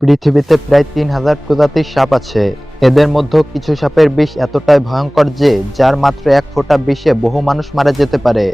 পৃথিবীতে প্রায় তিন হাজার প্রজাতির সাপ আছে। এদের মধ্যে কিছু সাপের বিষ এতটাই ভয়ঙ্কর যে, যার মাত্র এক ফোঁটা বিষে বহু মানুষ মারা যেতে পারে।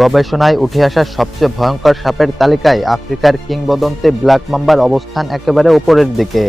গবেষণায় উঠে আসা সবচেয়ে ভয়ঙ্কর সাপের তালিকায় আফ্রিকার কিংবদন্তি ব্ল্যাক মাম্বার অবস্থান একেবারে উপরের দিকে।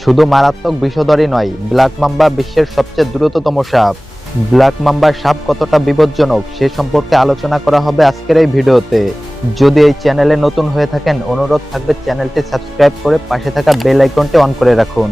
শুধু মারাত্মক বিষধরই নয়, ব্ল্যাক মাম্বা বিশ্বের সবচেয়ে দ্রুততম সাপ। ব্ল্যাক মাম্বার সাপ কতটা বিপজ্জনক, সে সম্পর্কে আলোচনা করা হবে আজকের এই ভিডিওতে। যদি এই চ্যানেলে নতুন হয়ে থাকেন, অনুরোধ থাকবে চ্যানেলটি সাবস্ক্রাইব করে পাশে থাকা বেল আইকনটি অন করে রাখুন।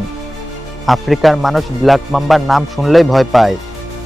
আফ্রিকার মানুষ ব্ল্যাক মাম্বার নাম শুনলেই ভয় পায়।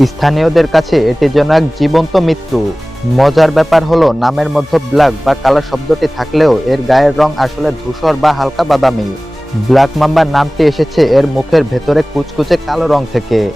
স্থানীয়দের কাছে এটি যেন এক জীবন্ত মৃত্যু। মজার ব্যাপার হলো, নামের মধ্যে ব্ল্যাক বা কালো শব্দটি থাকলেও এর গায়ের রং আসলে ধূসর বা হালকা বাদামি। ব্ল্যাক মাম্বার নামটি এসেছে এর মুখের ভেতরে কুচকুচে কালো রং থেকে।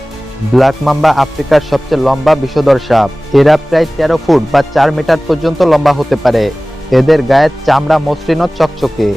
ব্ল্যাক মাম্বা আফ্রিকার সবচেয়ে লম্বা বিষধর সাপ। এরা প্রায় তেরো ফুট বা চার মিটার পর্যন্ত লম্বা হতে পারে। এদের গায়ের চামড়া মসৃণ চকচকে।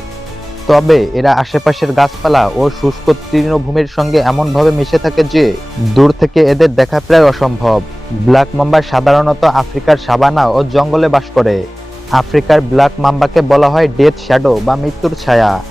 তবে এরা আশেপাশের গাছপালা ও শুষ্ক তৃণভূমির সঙ্গে এমনভাবে মিশে থাকে যে, দূর থেকে এদের দেখা প্রায় অসম্ভব। ব্ল্যাক মাম্বা সাধারণত আফ্রিকার সাবানা ও জঙ্গলে বাস করে। আফ্রিকার ব্ল্যাক মাম্বাকে বলা হয় ডেথ শ্যাডো বা মৃত্যুর ছায়া।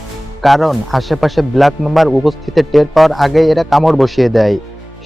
কারণ আশেপাশে ব্ল্যাক মাম্বার উপস্থিতি টের পাওয়ার আগে এরা কামড় বসিয়ে দেয়।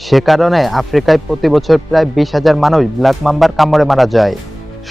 সে কারণে আফ্রিকায় প্রতি বছর প্রায় বিশ হাজার মানুষ ব্ল্যাক মাম্বার কামড়ে মারা যায়।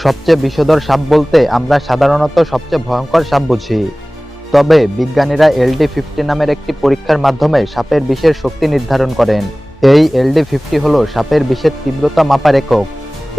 সবচেয়ে বিষধর সাপ বলতে আমরা সাধারণত সবচেয়ে ভয়ঙ্কর সাপ বুঝি। তবে বিজ্ঞানীরা এলডি ফিফটি নামের একটি পরীক্ষার মাধ্যমে সাপের বিষের শক্তি নির্ধারণ করেন। এই এলডি ফিফটি হলো সাপের বিষের তীব্রতা মাপার একক।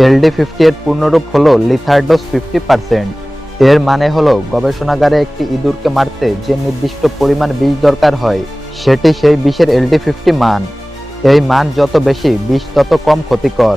এলডি ফিফটি এর পূর্ণরূপ হলো লিথার্ডোস ফিফটি পার্সেন্ট। এর মানে হলো গবেষণাগারে একটি ইঁদুরকে মারতে যে নির্দিষ্ট পরিমাণ বিষ দরকার হয়, সেটি সেই বিষের এলডি ফিফটি মান। এই মান যত বেশি, বিষ তত কম ক্ষতিকর।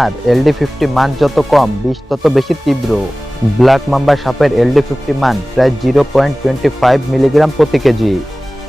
আর এলডি ফিফটি মান যত কম, বিষ তত বেশি তীব্র। ব্ল্যাক মাম্বা সাপের এলডি ফিফটি মান প্রায় zero point twenty five milligram প্রতি কেজি।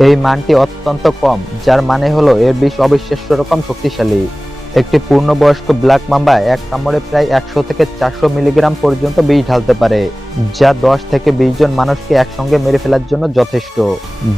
এই মানটি অত্যন্ত কম, যার মানে হলো এর বিষ অবিশ্বাস্য রকম শক্তিশালী। একটি পূর্ণবয়স্ক ব্ল্যাক মাম্বা এক কামড়ে প্রায় একশো থেকে চারশো মিলিগ্রাম পর্যন্ত বিষ ঢালতে পারে, যা দশ থেকে বিশ জন মানুষকে একসঙ্গে মেরে ফেলার জন্য যথেষ্ট।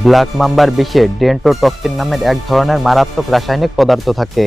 ব্ল্যাক মাম্বার বিষে ডেন্টোটক্সিন নামের এক ধরনের মারাত্মক রাসায়নিক পদার্থ থাকে,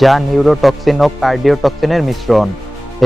যা নিউরোটক্সিন ও কার্ডিওটক্সিনের মিশ্রণ।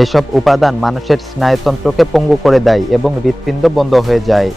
এসব উপাদান মানুষের স্নায়ুতন্ত্রকে পঙ্গু করে দেয় এবং হৃৎপিণ্ড বন্ধ হয়ে যায়।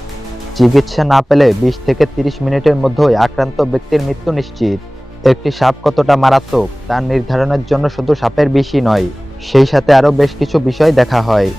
চিকিৎসা না পেলে বিশ থেকে তিরিশ মিনিটের মধ্যেই আক্রান্ত ব্যক্তির মৃত্যু নিশ্চিত। একটি সাপ কতটা মারাত্মক, তা নির্ধারণের জন্য শুধু সাপের বিষই নয়, সেই সাথে আরও বেশ কিছু বিষয় দেখা হয়।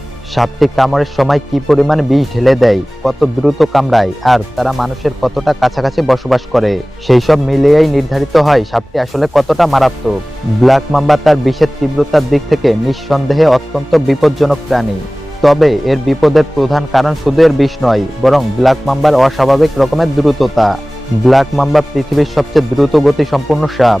সাপটি কামড়ের সময় কি পরিমাণ বিষ ঢেলে দেয়, কত দ্রুত কামড়ায়, আর তারা মানুষের কতটা কাছাকাছি বসবাস করে, সেই সব মিলিয়েই নির্ধারিত হয় সাপটি আসলে কতটা মারাত্মক। ব্ল্যাক মাম্বা তার বিষের তীব্রতার দিক থেকে নিঃসন্দেহে অত্যন্ত বিপজ্জনক প্রাণী। তবে এর বিপদের প্রধান কারণ শুধু এর বিষ নয়, বরং ব্ল্যাক মাম্বার অস্বাভাবিক রকমের দ্রুততা। ব্ল্যাক মাম্বা পৃথিবীর সবচেয়ে দ্রুত গতি সম্পূর্ণ সাপ।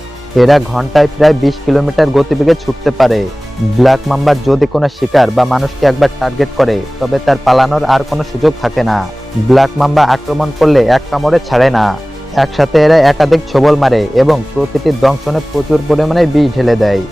এরা ঘন্টায় প্রায় বিশ কিলোমিটার গতিবেগে ছুটতে পারে। ব্ল্যাক মাম্বার যদি কোনো শিকার বা মানুষকে একবার টার্গেট করে, তবে তার পালানোর আর কোনো সুযোগ থাকে না। ব্ল্যাক মাম্বা আক্রমণ করলে এক কামড়ে ছাড়ে না। একসাথে এরা একাধিক ছোবল মারে এবং প্রতিটি দংশনে প্রচুর পরিমাণে বিষ ঢেলে দেয়।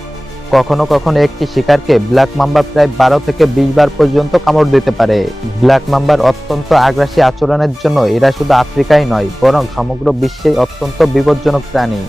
কখনো কখনো একটি শিকারকে ব্ল্যাক মাম্বা প্রায় বারো থেকে বিশ বার পর্যন্ত কামড় দিতে পারে। ব্ল্যাক মাম্বার অত্যন্ত আগ্রাসী আচরণের জন্য এরা শুধু আফ্রিকায় নয়, বরং সমগ্র বিশ্বে অত্যন্ত বিপজ্জনক প্রাণী।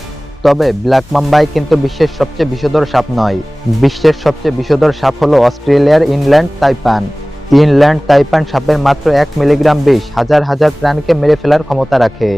তবে ব্ল্যাক মাম্বাই কিন্তু বিশ্বের সবচেয়ে বিষধর সাপ নয়। বিশ্বের সবচেয়ে বিষধর সাপ হলো অস্ট্রেলিয়ার ইনল্যান্ড তাইপান। ইনল্যান্ড তাইপান সাপের মাত্র এক মিলিগ্রাম বিষ হাজার হাজার প্রাণীকে মেরে ফেলার ক্ষমতা রাখে।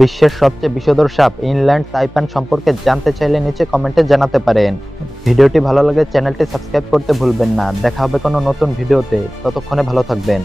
বিশ্বের সবচেয়ে বিষধর সাপ ইনল্যান্ড তাইপান সম্পর্কে জানতে চাইলে নিচে কমেন্টে জানাতে পারেন। ভিডিওটি ভালো লাগে চ্যানেলটি সাবস্ক্রাইব করতে ভুলবেন না। দেখা হবে কোনো নতুন ভিডিওতে। ততক্ষণে ভালো থাকবেন।